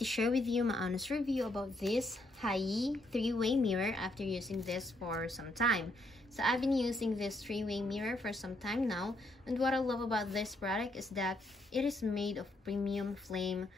to share with you my honest review about this HIEEY three-way mirror after using this for some time. So I've been using this three-way mirror for some time now and what I love about this product is that it is made of premium flame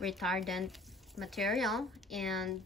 retardant material and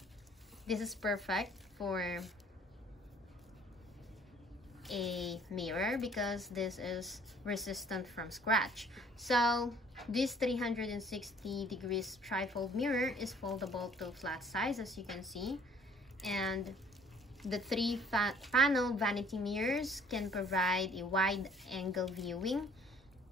this is perfect for a mirror because this is resistant from scratch. So this 360 degrees trifold mirror is foldable to flat size as you can see. And the three panel vanity mirrors can provide a wide angle viewing.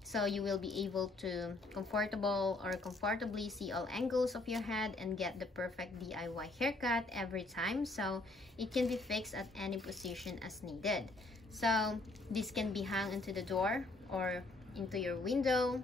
So you will be able to comfortable or comfortably see all angles of your head and get the perfect DIY haircut every time. So it can be fixed at any position as needed so this can be hung into the door or into your window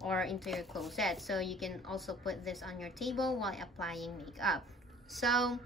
or into your closet. So you can also put this on your table while applying makeup. So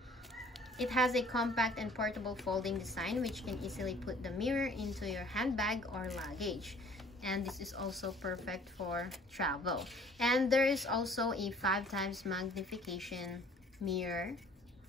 it has a compact and portable folding design which can easily put the mirror into your handbag or luggage. And this is also perfect for travel. And there is also a 5 times magnification mirror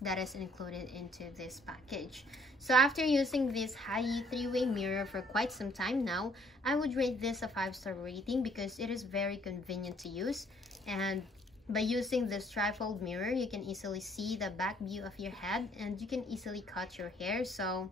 that is included into this package. So after using this HIEEY three-way mirror for quite some time now, I would rate this a 5-star rating because it is very convenient to use and by using this trifold mirror, you can easily see the back view of your head and you can easily cut your hair. So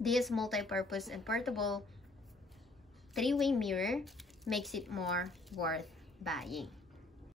this multi-purpose and portable three-way mirror makes it more worth buying.